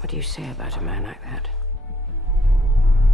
What do you say about a man like that?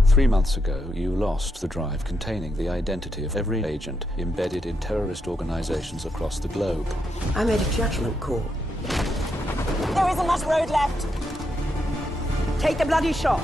Three months ago, you lost the drive containing the identity of every agent embedded in terrorist organizations across the globe. I made a judgment call. There isn't much road left. Take the bloody shot!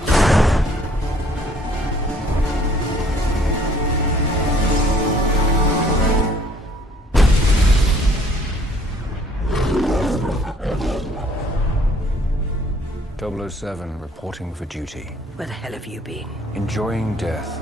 007 reporting for duty. Where the hell have you been? Enjoying death.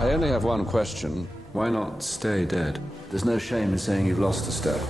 I only have one question. Why not stay dead? There's no shame in saying you've lost a step.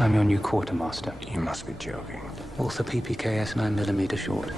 I'm your new quartermaster. You must be joking. Walther PPKS 9mm short.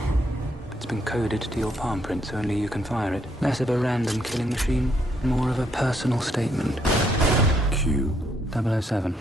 It's been coded to your palm print, so only you can fire it. Less of a random killing machine, more of a personal statement. Q. 007.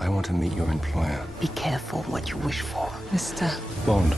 I want to meet your employer. Be careful what you wish for. Mister. Bond.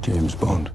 James Bond.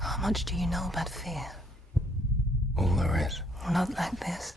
How much do you know about fear? All there is. Not like this.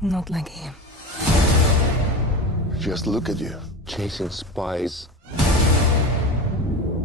Not like him. Just look at you, chasing spies.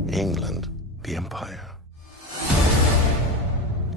England, the Empire.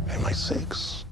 MI6.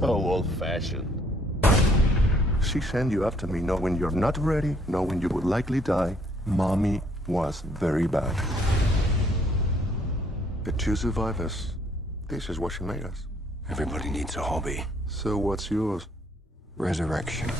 So oh. old-fashioned. She sent you after me knowing you're not ready, knowing you would likely die. Mommy was very bad. The two survivors. This is what she made us. Everybody needs a hobby. So what's yours? Resurrection.